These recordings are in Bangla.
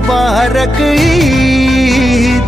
মুবারক ঈদ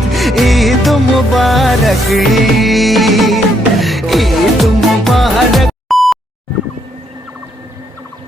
ঈদ মুবারক ঈদ মুবারক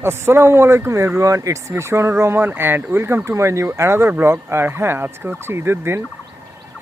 আসসালামু আলাইকুম everyone, it's Mishon Rahman and welcome to my new another vlog আর হ্যাঁ আজকে হচ্ছে ঈদের দিন,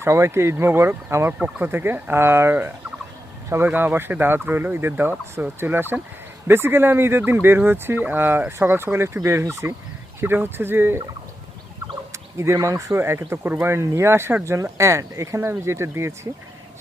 সবাইকে ঈদ মোবারক আমার পক্ষ থেকে। আর সবাইকে আমার বাসায় দাওয়াত রইল, ঈদের দাওয়াত সো চলে আসেন। বেসিক্যালি আমি ঈদের দিন বের হয়েছি সকাল সকালে একটু বের হয়েছি। সেটা হচ্ছে যে ঈদের মাংস একে তো কোরবানি নিয়ে আসার জন্য অ্যান্ড এখানে আমি যেটা দিয়েছি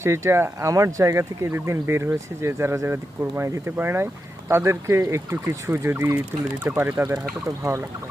সেটা আমার জায়গা থেকে ঈদের দিন বের হয়েছে যে যারা যারা কোরবানি দিতে পারে নাই তাদেরকে একটু কিছু যদি তুলে দিতে পারি তাদের হাতে তো ভালো লাগবে।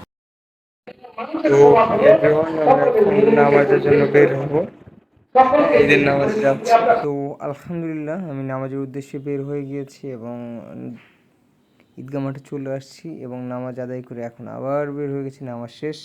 তো নামাজের জন্য বের হব। ঈদের নামাজে যাচ্ছি। তো আলহামদুলিল্লাহ আমি নামাজের উদ্দেশ্যে বের হয়ে গিয়েছি এবং ঈদগাহ মাঠে চলে আসছি এবং নামাজ আদায় করে এখন আবার বের হয়ে গেছি নামাজ শেষ।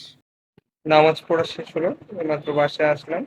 নামাজ পড়া শেষ হলো মাত্র বাসায় আসলাম।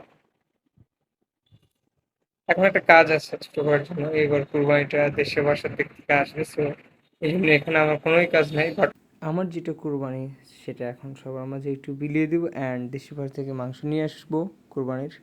এখন একটা কাজ আছে ছোট করার জন্য এবার কুরবানিটা দেশে বাসার দিক থেকে আসবে এই জন্য এখানে আমার কোনোই কাজ নাই বাট আমার যেটা কুরবানি, সেটা এখন সবার মাঝে একটু বিলিয়ে দেবো অ্যান্ড দেশি বাড়ি থেকে মাংস নিয়ে আসব কুরবানির।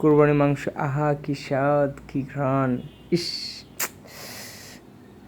কুরবানির মাংস, আহা, কি স্বাদ, কি ঘ্রাণ, ইস,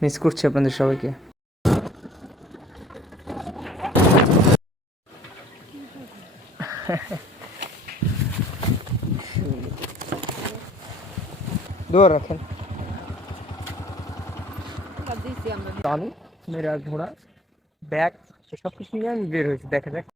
মিস করছি আপনাদের সবাইকে। দোয়া রাখেন। আমি মেরা ঘোড়া, ব্যাগ সব কিছু নিয়ে আমি বের হয়েছি, দেখা যাক।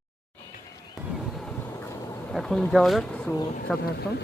এখন যাওয়া যাক, তো সাথে এখন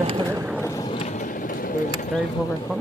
দেখা যাক। ড্রাইভ হোক এখন।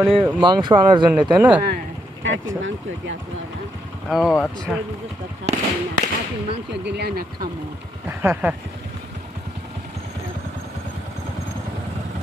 মানে মাংস আনার জন্য তাই না? হ্যাঁ, না। ও আচ্ছা।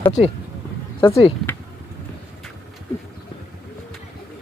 চাচি চাচি।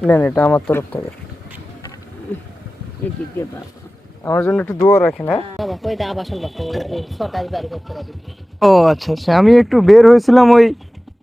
নেন এটা আমার তরফ থেকে। আমার জন্য একটু দোয়া রাখেন হ্যাঁ? ও আচ্ছা আচ্ছা। আমি একটু বের হয়েছিলাম ওই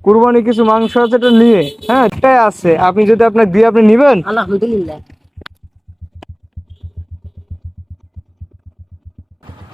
কুরবানি কিছু মাংস আছে এটা নিয়ে হ্যাঁ এটাই আছে। আপনি যদি আপনার দিয়ে আপনি নিবেন। আলহামদুলিল্লাহ।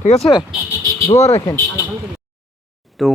ঠিক আছে? দোয়া রাখেন। তো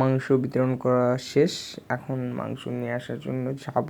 মাংস বিতরণ করা শেষ। এখন মাংস নিয়ে আসার জন্য যাব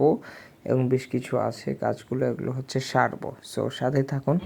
এবং বেশ কিছু আছে। কাজগুলো এগুলো হচ্ছে সারবো। সো সাথে থাকুন।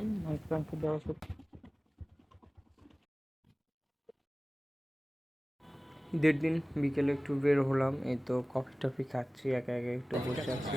ঈদের দিন বিকেলে একটু বের হলাম এই তো কফি টফি খাচ্ছি একা একা একটু বসে আছি।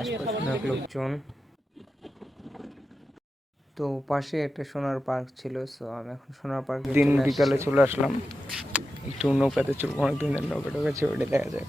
আশপাশে লোকজন। তো পাশে একটা সোনার পার্ক ছিল সো আমি এখন সোনার পার্ক দিন বিকালে চলে আসলাম। একটু নৌকাতে চলবো অনেক দিনের নৌকা টোকা ওটা দেখা যায়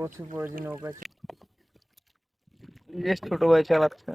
বছর পরে যে নৌকায় বেশ ছোট ভাই চালাচ্ছে।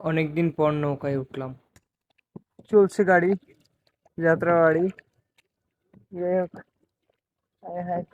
অনেকদিন পর নৌকায় উঠলাম। চলছে গাড়ি যাত্রা গাড়ি যাই হোক হায় হায়।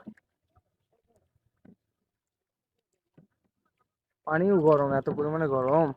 পানিও গরম এত পরিমাণে গরম।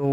তো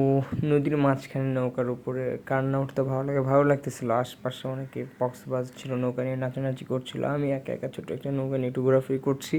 নদীর মাঝখানে নৌকার উপরে কান্না উঠতে ভালো লাগে ভালো লাগতেছিল। আশপাশে অনেকে বক্স বাজছিল নৌকা নিয়ে নাচানাচি করছিল। আমি একা একা ছোটো একটা নৌকা নিয়ে একটু ঘোরাফুরি করছি।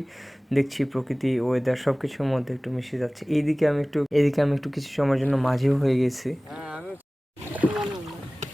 দেখছি প্রকৃতি ওয়েদার সব কিছুর মধ্যে একটু মিশে যাচ্ছে। এইদিকে আমি একটু এদিকে আমি একটু কিছু সময়ের জন্য মাঝেও হয়ে গেছি।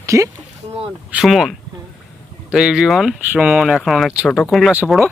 কি? সুমন। সুমন তো এভরিওয়ান সুমন এখন অনেক ছোট। কোন ক্লাসে পড়ো?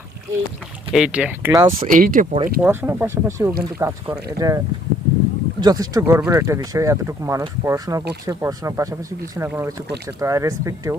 এইটে ক্লাস এইটে পড়ে। পড়াশোনার পাশাপাশি ও কিন্তু কাজ করে। এটা যথেষ্ট গর্বের একটা বিষয়, এতটুকু মানুষ পড়াশোনা করছে, পড়াশোনার পাশাপাশি কিছু না কোনো কিছু করছে। তো আই রেসপেক্টেও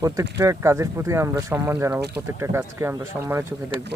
প্রত্যেকটা কাজের প্রতি আমরা সম্মান জানাব, প্রত্যেকটা কাজকে আমরা সম্মানের চোখে দেখব।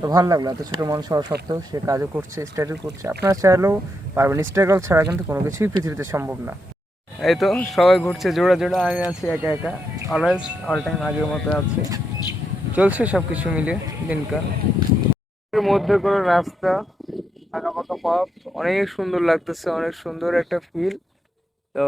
তো ভালো লাগল, এত ছোটো মানুষ হওয়া সত্ত্বেও সে কাজও করছে স্টাডিও করছে। আপনারা চাইলেও পারবেন স্ট্রাগল ছাড়া কিন্তু কোনো কিছুই পৃথিবীতে সম্ভব না। এই তো, সবাই ঘুরছে, জোড়া জোড়া, আমি আছি একা একা। অলওয়েজ অল টাইম আগের মতো আছি। চলছে সব কিছু মিলে দিনকাল মধ্যে করে রাস্তা ফাঁকা পথ অনেক সুন্দর লাগতেছে, অনেক সুন্দর একটা ফিল তো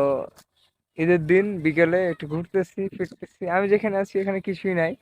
ঈদের দিন বিকেলে একটু ঘুরতেছি, ফিরতেছি। আমি যেখানে আছি এখানে কিছুই নাই।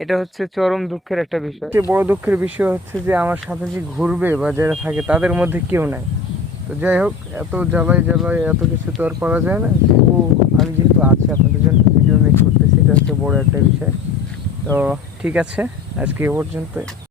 এটা হচ্ছে চরম দুঃখের একটা বিষয়। বড় দুঃখের বিষয় হচ্ছে যে আমার সাথে যে ঘুরবে বা যারা থাকে তাদের মধ্যে কেউ নাই। তো যাই হোক, এত জ্বালায় জ্বালায় এত কিছু তো আর করা যায় না। তবু আমি যেহেতু আছি, আপনাদের জন্য ভিডিও মেক করতেছি এটা হচ্ছে বড় একটা বিষয়। তো ঠিক আছে, আজকে এ পর্যন্তই।